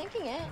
thinking it.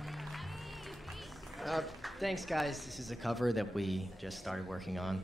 Uh, thanks, guys. This is a cover that we just started working on.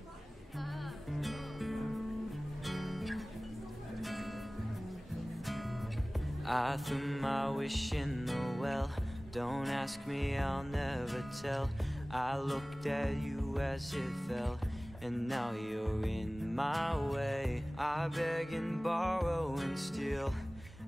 I threw my wish in the well. Don't ask me, I'll never tell. I looked at you as it fell, and now you're in my way. I beg and borrow and steal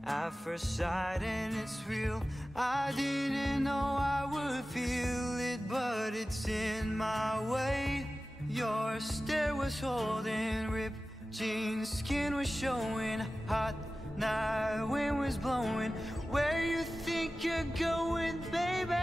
at first sight, and it's real. I didn't know I would feel it, but it's in my way. Your stare was holding, ripped jeans, skin was showing, hot night, wind was blowing. Where you think you're going, baby?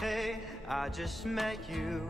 Hey, I just met you,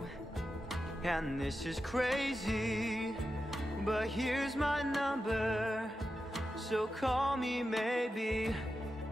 and this is crazy. But here's my number, so call me maybe.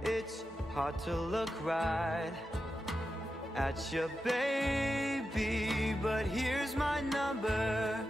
It's hard to look right at your baby, but here's my number,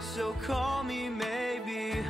so call me maybe.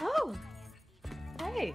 Oh, hey.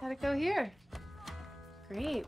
How'd it go here? Great.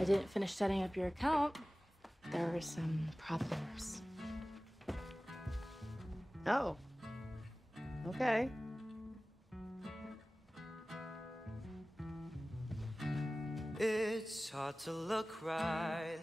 I didn't finish setting up your account. There were some problems. Oh. Okay. It's hard to look right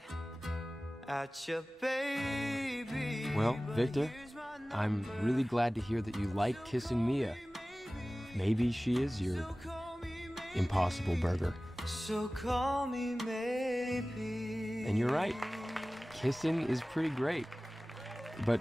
at your baby. Well, Victor, here's my number, I'm really glad to hear that you like kissing Mia. Maybe she is your so call me maybe. impossible burger. So call me maybe. And you're right. Kissing is pretty great. But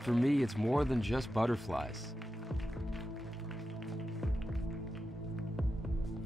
for me, it's more than just butterflies.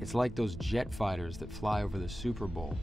It's like those jet fighters that fly over the Super Bowl.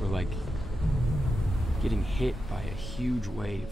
Or like getting hit by a huge wave.